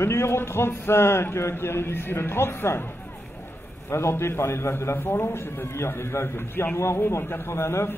Le numéro 35 euh, qui arrive ici, le 35, présenté par l'élevage de la Forlonge, c'est-à-dire l'élevage de Pierre Noireau dans le 89.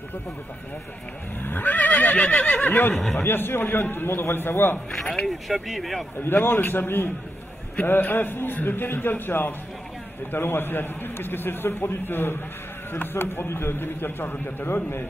C'est quoi ton département Lyon. Bah, bien sûr, Lyon, tout le monde devrait le savoir. Ah oui, Chablis, merde. Évidemment, le Chablis. Euh, un fils de Chemical Charge. Étalon assez attitude, puisque c'est le seul produit de, c'est le seul produit de Chemical Charge au catalogue, mais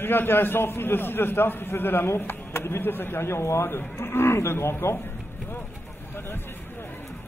sujet intéressant, fils de Six Stars qui faisait la montre, qui a débuté sa carrière au haras de, de Grand Camp.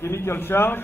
Chemical Charge.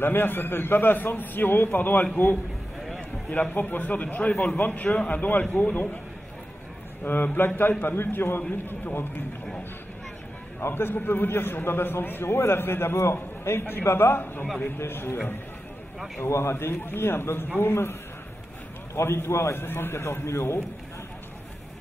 La mère s'appelle Baba San Siro, pardon, Alco, qui est la propre sœur de Tribal Venture, un don Alco, donc. Euh, Black Type à multi reprises. Alors qu'est-ce qu'on peut vous dire sur Baba San Siro Elle a fait d'abord Enki Baba, donc elle était chez euh, Wara un box boom, 3 victoires et 74 000 euros.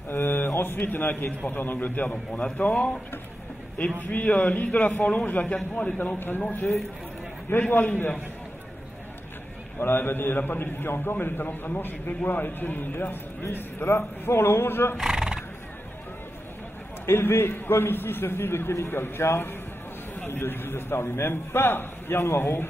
Euh, ensuite, il y en a un qui est exporté en Angleterre, donc on attend. Et puis, euh, Lise de la Forlonge, la 4 mois, elle est à l'entraînement chez Grégoire Linders. Voilà, elle n'a pas débuté encore, mais elle est à l'entraînement chez Grégoire et Étienne Linders, Lise de la Forlonge. Élevé, comme ici, ce fils de Chemical Charge, de Jesus Star lui-même, par Pierre Noireau,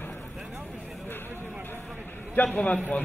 83 ans,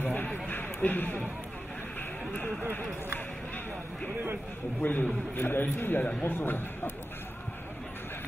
et tout ça. Vous pouvez le, le ici, il y a la grosse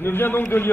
Nous vient donc de Lyon.